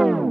Bye.